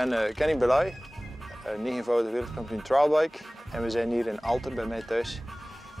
Ben uh, Kenny Belay, uh, negenvoudige wereldkampioen trailbike. En we zijn hier in Alter bij mij thuis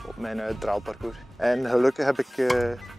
op mijn trailparcours. En gelukkig heb ik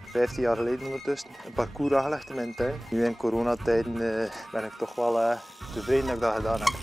15 jaar geleden ondertussen een parcours aangelegd in mijn tuin. Nu in coronatijden ben ik toch wel tevreden dat ik dat gedaan heb.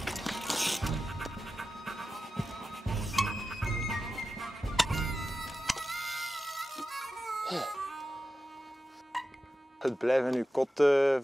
Het blijven in uw kot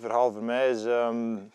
verhaal voor mij is, um,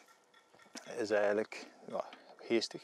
is eigenlijk ja, geestig.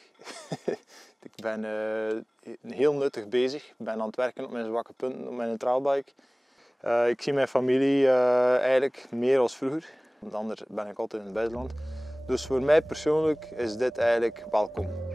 ik ben uh, heel nuttig bezig. Ik ben aan het werken op mijn zwakke punten op mijn trailbike. Uh, ik zie mijn familie uh, eigenlijk meer als vroeger. Want anders ben ik altijd in het buitenland. Dus voor mij persoonlijk is dit eigenlijk welkom.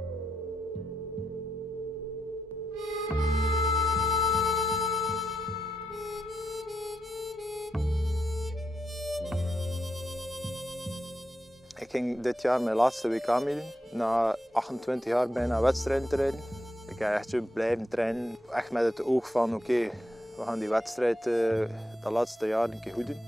Ik ging dit jaar mijn laatste WK meedoen. Na 28 jaar bijna wedstrijden te rijden. Ik heb echt zo blijven trainen. Echt met het oog van oké, we gaan die wedstrijd uh, dat laatste jaar een keer goed doen.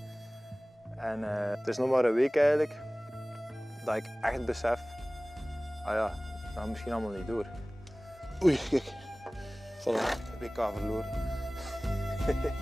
En uh, het is nog maar een week eigenlijk dat ik echt besef, ah ja, dat misschien allemaal niet door. Oei, kijk. Voilà, WK verloren.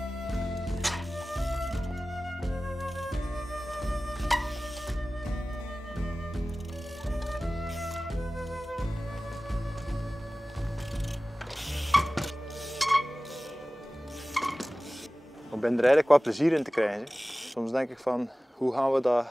ben er eigenlijk wat plezier in te krijgen. Soms denk ik van, hoe gaan we dat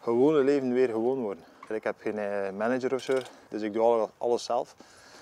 gewone leven weer gewoon worden? Ik heb geen eh, manager of zo, dus ik doe alles zelf.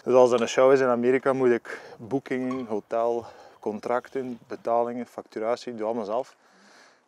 Dus als er een show is in Amerika, moet ik boekingen, hotel, contracten, betalingen, facturatie, doe allemaal zelf.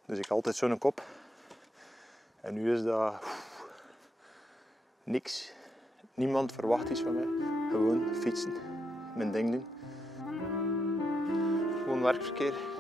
Dus ik altijd zo'n kop. En nu is dat niks. Niemand verwacht iets van mij. Gewoon fietsen, mijn ding doen. Gewoon werkverkeer.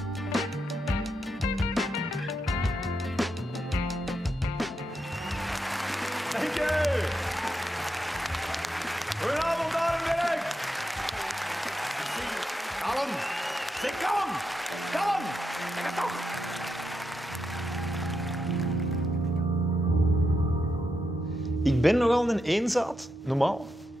Ben nogal een eenzaad, normaal. Uh,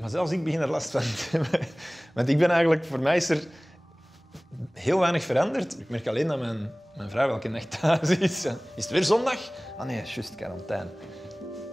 maar zelfs ik begin er last van te hebben. Want ik ben eigenlijk, voor mij is er heel weinig veranderd. Ik merk alleen dat mijn, mijn vrouw elke nacht thuis is. Is het weer zondag? Ah nee, juist quarantaine.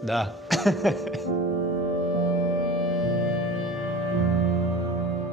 Da.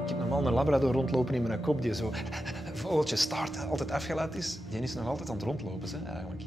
ik heb normaal een labrador rondlopen in mijn kop die zo vogeltje start altijd afgeleid is. Die is nog altijd aan het rondlopen, hè, eigenlijk.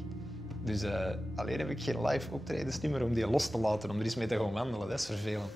Dus uh, alleen heb ik geen live optredens meer om die los te laten, om er eens mee te gaan wandelen. Dat is vervelend.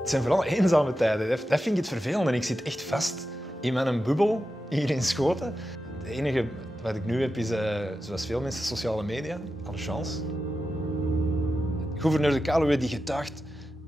Het zijn vooral eenzame tijden. Dat vind ik het vervelend. En ik zit echt vast in mijn bubbel hier in Schoten. Het enige wat ik nu heb is, uh, zoals veel mensen, sociale media. Alle chance. Gouverneur de Kaluwe die getuigt.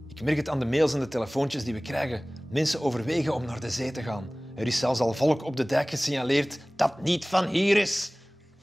Ik merk het aan de mails en de telefoontjes die we krijgen. Mensen overwegen om naar de zee te gaan. Er is zelfs al volk op de dijk gesignaleerd dat niet van hier is.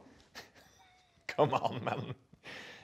Come on, man.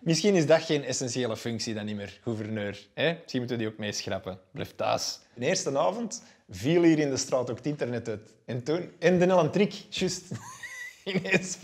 Misschien is dat geen essentiële functie dan niet meer, gouverneur. Hè? Misschien moeten we die ook meeschrappen. Blijf thuis. De eerste avond viel hier in de straat ook het internet uit. En toen... En de een trick, juist. Ineens.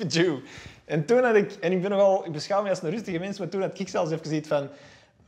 En toen had ik... En ik ben nogal... Ik beschouw me als een rustige mens, maar toen had ik zelfs even gezien van...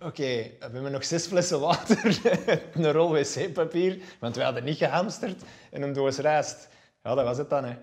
Oké, we hebben nog zes flessen water, een rol wc-papier, want we hadden niet gehamsterd, en een doos rijst. Ja, dat was het dan, hè.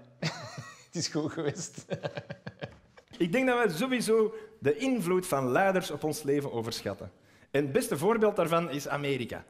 het is goed geweest. Ik denk dat we sowieso de invloed van leiders op ons leven overschatten. En het beste voorbeeld daarvan is Amerika.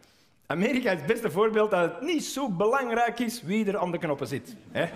Amerika is het beste voorbeeld dat het niet zo belangrijk is wie er aan de knoppen zit. Hè?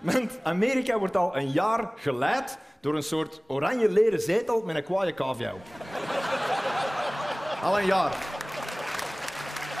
Want Amerika wordt al een jaar geleid door een soort oranje leren zetel met een kwaaie cavia op. Al een jaar.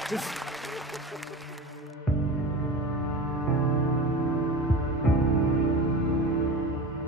Dus...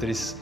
Er is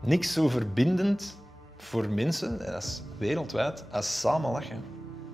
niks zo verbindend voor mensen, dat is wereldwijd, als samen lachen.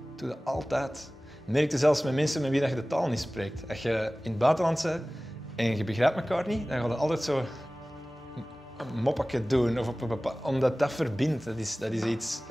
Dat doe je altijd. Ik merkte zelfs met mensen met wie je de taal niet spreekt. Als je in het buitenland bent en je begrijpt elkaar niet, dan ga je altijd zo een moppetje doen. Of omdat dat verbindt. Dat is, dat is iets...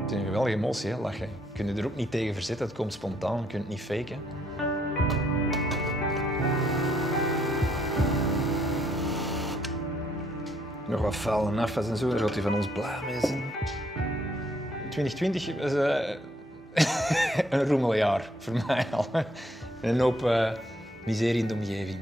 Het is een geweldige emotie, hè, lachen. Je kunt je er ook niet tegen verzetten. Het komt spontaan, je kunt het niet faken. Nog wat vuil en afwas en zo, daar gaat hij van ons blij mee zijn. 2020 was uh, een roemeljaar voor mij al. een hoop uh, miserie in de omgeving.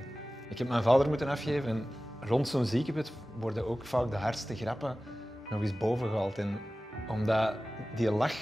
Ik heb mijn vader moeten afgeven en rond zo'n ziekenbed worden ook vaak de hardste grappen nog eens boven gehaald. En omdat die lach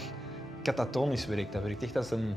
katatonisch werkt, dat werkt echt als een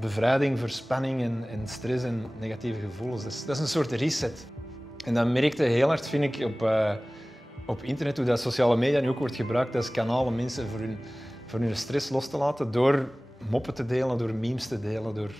bevrijding voor spanning en, en stress en negatieve gevoelens. Dat is, een soort reset. En dat merkte heel hard, vind ik, op, uh, op internet, hoe dat sociale media nu ook wordt gebruikt als kanaal om mensen voor hun, voor hun stress los te laten door moppen te delen, door memes te delen, door,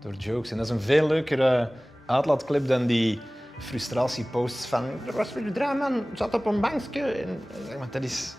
door jokes. En dat is een veel leukere uitlaatclip dan die frustratieposts van er was weer een man, zat op een bankje. En, want dat is...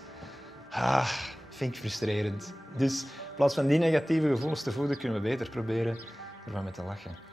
Ah, vind ik frustrerend. Dus in plaats van die negatieve gevoelens te voeden, kunnen we beter proberen ervan met te lachen.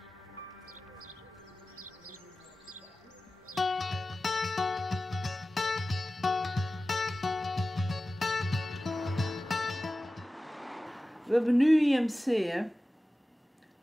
Hebben nu IMC, hè.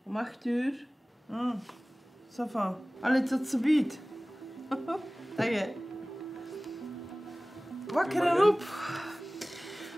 Om acht uur. Ah, ça va. Allee, tot ze biedt. Dag, hè. Wakker en op.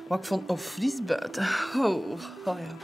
Maar ik vond nog fris buiten. Oh, oh ja.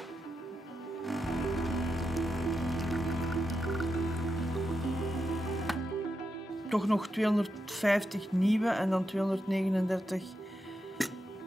Toch nog 250 nieuwe en dan 239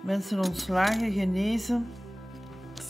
mensen ontslagen, genezen.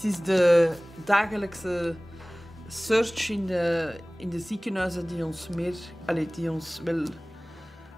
Het is de dagelijkse search in de, in de ziekenhuizen die ons meer, allez, die ons wel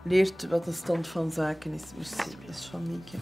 leert wat de stand van zaken is. Merci, is van Mieke.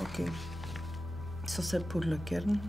Oké. Okay. Ça c'est pour le kern.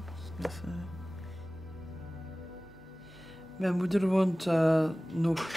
Mijn moeder woont uh, nog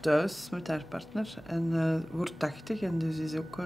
thuis met haar partner en uh, wordt 80 en dus is ook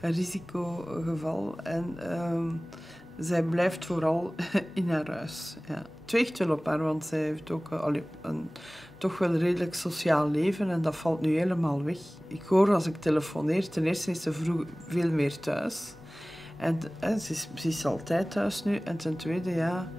een risicogeval. En uh, zij blijft vooral in haar huis. Ja. Het weegt wel op haar, want zij heeft ook allee, een toch wel redelijk sociaal leven en dat valt nu helemaal weg. Ik hoor als ik telefoneer, ten eerste is ze vroeg veel meer thuis. En, en ze, is, ze, altijd thuis nu. En ten tweede, ja,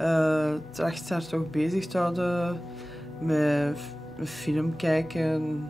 uh, tracht haar toch bezig te houden met, met film kijken.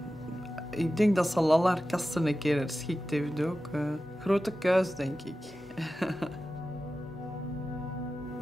Ik denk dat ze al haar kasten een keer herschikt heeft ook. Grote kuis, denk ik.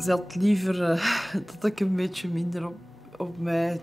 ze had liever uh, dat ik een beetje minder op, op mij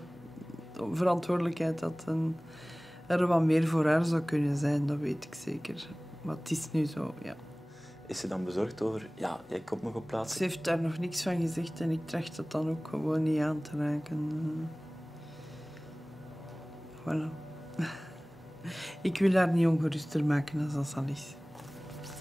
verantwoordelijkheid had en er wat meer voor haar zou kunnen zijn, dat weet ik zeker. Maar het is nu zo, ja. Is ze dan bezorgd over, ja, jij komt nog op plaats? Ze heeft daar nog niks van gezegd en ik tracht dat dan ook gewoon niet aan te raken. Voilà. ik wil haar niet ongeruster maken als dat al is.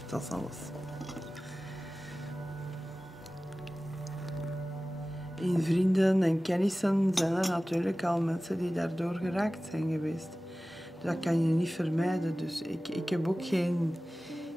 Dat is alles. In vrienden en kennissen zijn er natuurlijk al mensen die daardoor geraakt zijn geweest. Dat kan je niet vermijden. Dus ik, ik heb ook geen,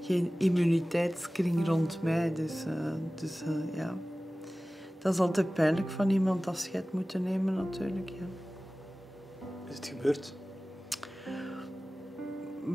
geen immuniteitskring rond mij. Dus, uh, dus uh, ja. Dat is altijd pijnlijk van iemand afscheid moeten nemen natuurlijk. Ja. Is het gebeurd?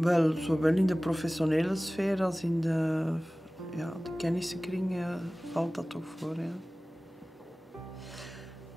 Wel, zowel in de professionele sfeer als in de, ja, de kennissenkring uh, valt dat toch voor. Ja.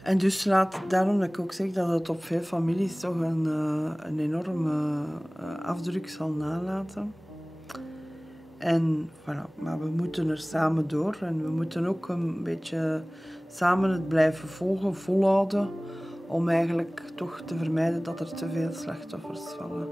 En dus laat, daarom dat ik ook zeg dat het op veel families toch een, uh, een enorme uh, afdruk zal nalaten. En voilà, maar we moeten er samen door en we moeten ook een beetje samen het blijven volgen, volhouden, om eigenlijk toch te vermijden dat er te veel slachtoffers vallen.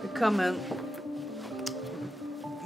Ik ga mijn,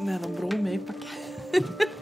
mijn brol meepakken.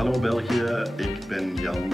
Hallo België, ik ben Jan.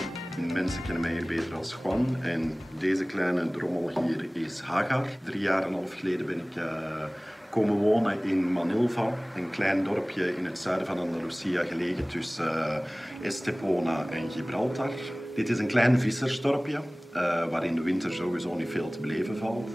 Mensen kennen mij hier beter als Juan. En deze kleine drommel hier is Hagar. Drie jaar en een half geleden ben ik uh, komen wonen in Manilva, een klein dorpje in het zuiden van Andalusia, gelegen tussen uh, Estepona en Gibraltar. Dit is een klein vissersdorpje, uh, waar in de winter sowieso niet veel te beleven valt.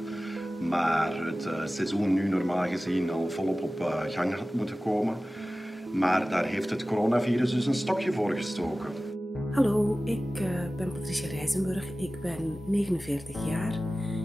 Maar het seizoen nu normaal gezien al volop op gang had moeten komen. Maar daar heeft het coronavirus dus een stokje voor gestoken. Hallo, ik uh, ben Patricia Rijzenburg. Ik ben 49 jaar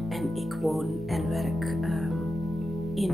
en ik woon en werk um, in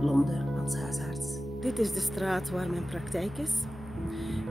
Londen als huisarts. Dit is de straat waar mijn praktijk is.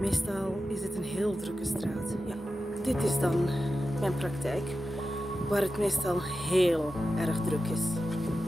Meestal is het een heel drukke straat. Ja, dit is dan mijn praktijk, waar het meestal heel erg druk is.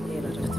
Heel erg druk.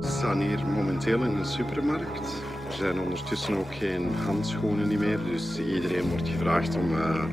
We staan hier momenteel in een supermarkt. Er zijn ondertussen ook geen handschoenen niet meer, dus iedereen wordt gevraagd om uh,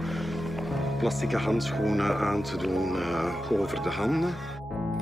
plastic handschoenen aan te doen uh, over de handen.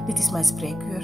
Dit is mijn spreekuur.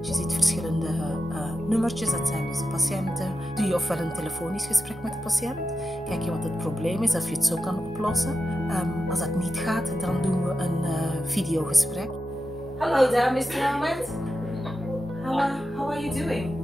Je ziet verschillende uh, nummertjes, dat zijn dus de patiënten. Doe je ofwel een telefonisch gesprek met de patiënt, kijk je wat het probleem is, of je het zo kan oplossen. Um, als dat niet gaat, dan doen we een uh, videogesprek. Hallo daar, Mr. Ahmed. How, how are you doing?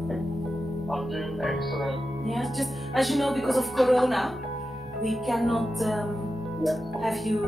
I'm doing excellent. Yeah, just as you know, because of Corona, we cannot um, have you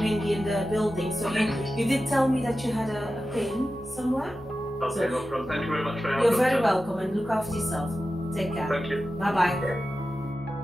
mainly in the building. So you, you did tell me that you had a, a pain somewhere. Okay, no problem. Thank you very much for your You're very welcome and look after yourself. Take care. Thank you. Bye bye.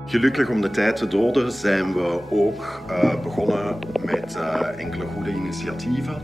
Gelukkig om de tijd te doden zijn we ook uh, begonnen met uh, enkele goede initiatieven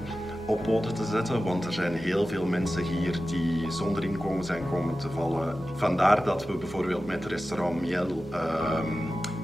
op poten te zetten, want er zijn heel veel mensen hier die zonder inkomen zijn komen te vallen. Vandaar dat we bijvoorbeeld met restaurant Miel uh,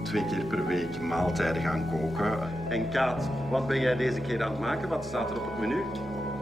twee keer per week maaltijden gaan koken. En Kaat, wat ben jij deze keer aan het maken? Wat staat er op het menu?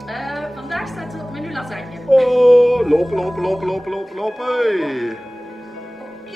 Uh, vandaag staat er op het menu lasagne. Oh, lopen, lopen, lopen, lopen, lopen, lopen. Hey.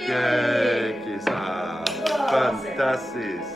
Kijk eens aan. Fantastisch.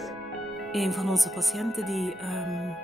Een van onze patiënten die um,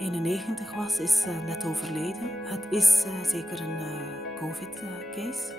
91 was, is uh, net overleden. Het is uh, zeker een uh, COVID-case.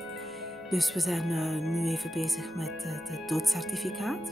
Dus we zijn nu even bezig met het doodcertificaat.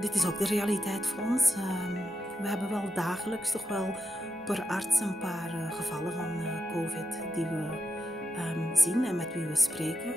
dit is ook de realiteit voor ons. we hebben wel dagelijks toch wel per arts een paar gevallen van COVID die we um, zien en met wie we spreken.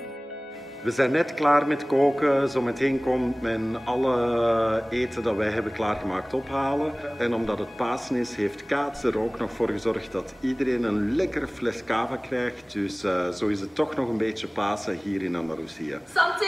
We zijn net klaar met koken. Zometeen komt men alle eten dat wij hebben klaargemaakt ophalen. En omdat het Pasen is, heeft Kaats er ook nog voor gezorgd dat iedereen een lekkere fles cava krijgt. Dus uh, zo is het toch nog een beetje Pasen hier in Andalusia. Santé!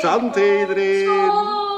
Santé iedereen! School!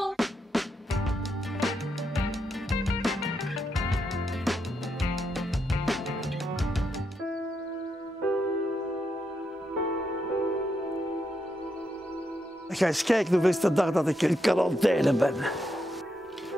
Ga eens kijken hoeveelste dag dat ik in quarantaine ben.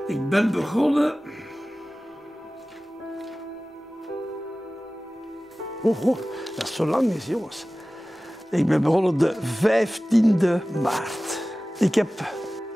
Ik ben begonnen... Oh, dat is zo lang is, jongens. Ik ben begonnen de 15e maart. Ik heb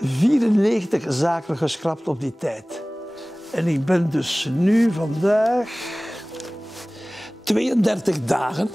94 zaken geschrapt op die tijd. En ik ben dus nu vandaag 32 dagen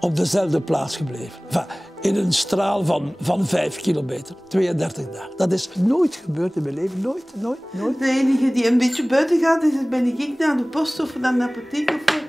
op dezelfde plaats gebleven. In een straal van, van 5 kilometer, 32 dagen. Dat is nooit gebeurd in mijn leven, nooit, nooit, nooit. De enige die een beetje buiten gaat, is ben ik naar de post of naar de apotheek. Of...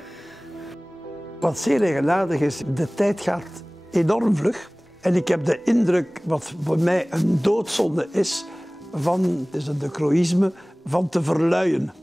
Wat zeer eigenaardig is, de tijd gaat enorm vlug. En ik heb de indruk, wat voor mij een doodzonde is, van, het is een decroïsme, van te verluien.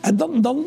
En dan, dan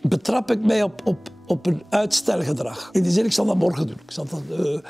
betrap ik mij op, op, op een uitstelgedrag. In die zin, ik zal dat morgen doen. Ik zal dat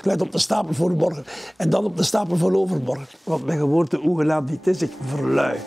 uh, op de stapel voor morgen en dan op de stapel voor overmorgen. Wat mijn gewoonte oegenaamd niet is, ik verlui.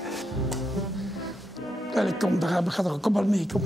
En ik kom, dan ga, toch, kom maar mee, kom.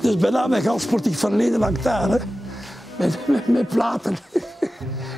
Dus bijna mijn gans sportief verleden lang daar, hè. Met, met, met platen.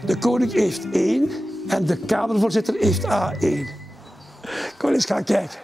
De koning heeft één en de kamervoorzitter heeft A1. Kom eens gaan kijken.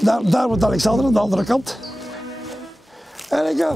Daar, daar wordt Alexander aan de andere kant. En ik ga.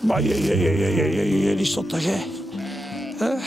maar je, je, je, je, je, die stond toch, hè? Uh,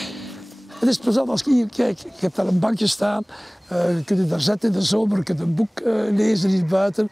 het is plezant als ik hier kijk. Je hebt daar een bankje staan. Uh, je kunt je daar zetten in de zomer. Je kunt een boek uh, lezen hier buiten.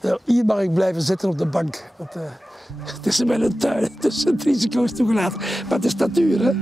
Uh, hier mag ik blijven zitten op de bank. Want, het is in mijn tuin. Het is het risico is toegelaten. Maar het is natuur, hè?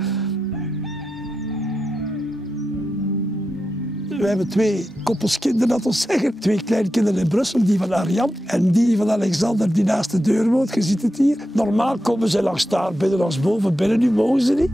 We hebben twee koppels kinderen, dat ons zeggen. Twee kleine kinderen in Brussel, die van Arjan en die van Alexander, die naast de deur woont. Je ziet het hier. Normaal komen ze langs daar, binnen langs boven. Binnen nu mogen ze niet.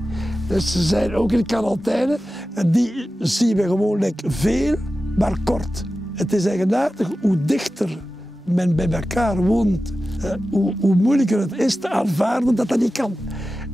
Dus ze zijn ook in quarantaine. En die zien we gewoonlijk veel, maar kort. Het is eigenaardig hoe dichter men bij elkaar woont, uh, hoe, hoe moeilijker het is te aanvaarden dat dat niet kan.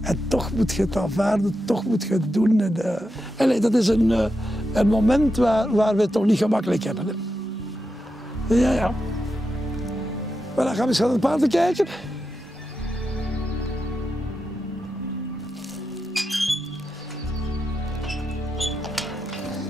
En toch moet je het aanvaarden, toch moet je het doen. En, uh, allez, dat is een, uh, een moment waar, waar we het toch niet gemakkelijk hebben. Hè. Ja, ja. Maar dan gaan we eens naar de paarden kijken.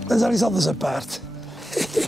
Dat is al iets anders een paard.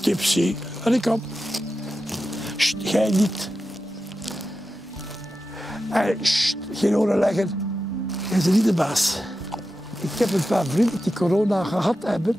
Tipsy. Allee, kom. Sst, jij niet. Sst, geen oren leggen. Jij bent niet de baas. Ik heb een paar vrienden die corona gehad hebben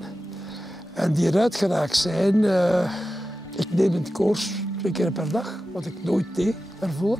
en die eruit geraakt zijn. Eh, ik neem een koers twee keer per dag, wat ik nooit deed daarvoor.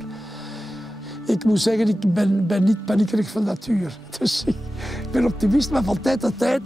Ik moet zeggen, ik ben, ben niet paniekerig van natuur. Dus ik ben optimist, maar van tijd tot tijd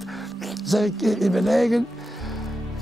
zeg ik in mijn eigen...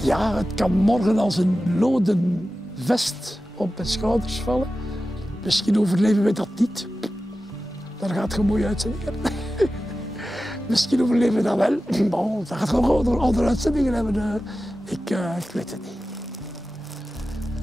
Ja, het kan morgen als een loden vest op mijn schouders vallen. Misschien overleven we dat niet. Daar gaat het mooi uitzendingen. Misschien overleven we dat wel. Maar dat gaat gewoon andere, andere uitzendingen hebben. Ik, eh, ik weet het niet.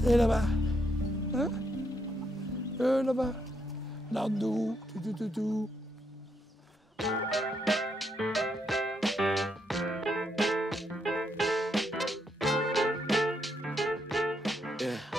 Helemaal. Helemaal. Nandu. Doe, doe, doe, doe.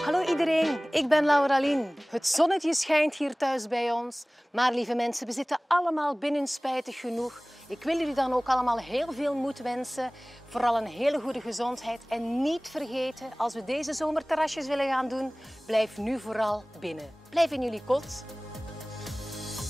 Hallo iedereen, ik ben Laura Lien. Het zonnetje schijnt hier thuis bij ons. Maar lieve mensen, we zitten allemaal binnen spijtig genoeg. Ik wil jullie dan ook allemaal heel veel moed wensen. Vooral een hele goede gezondheid. En niet vergeten, als we deze zomer terrasjes willen gaan doen, blijf nu vooral binnen. Blijf in jullie kot.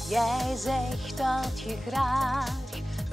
Jij zegt dat je graag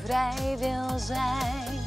vrij wil zijn.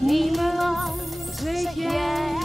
Niemand, zeg jij,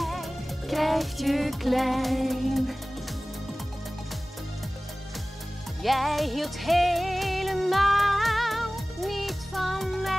krijgt je klein. Jij hield helemaal niet van mij.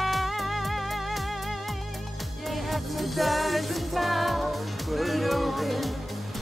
Jij hebt me duizendmaal verloren.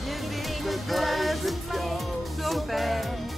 Je deed me duizendmaal zo pijn.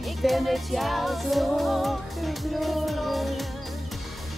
Ik ben met jou zo gevlogen.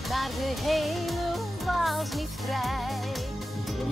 Maar de hemel was niet vrij.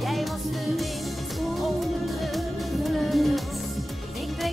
Jij was de wind onder de vleugels.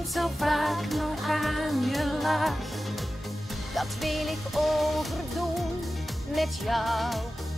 Ik denk zo vaak nog aan je lach. Dat wil ik overdoen met jou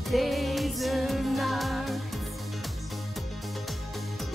deze nacht.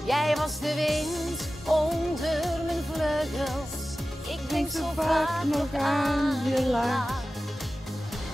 Jij was de wind onder mijn vleugels. Ik denk zo vaak nog aan je lach.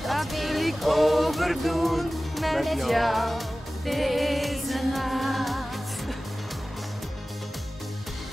Dat wil ik overdoen met jou deze nacht.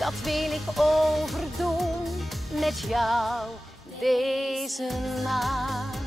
Dat wil ik overdoen met jou deze nacht.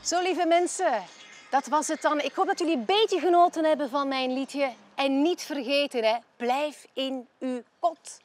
Zo lieve mensen, dat was het dan. Ik hoop dat jullie een beetje genoten hebben van mijn liedje. En niet vergeten, hè, blijf in uw kot.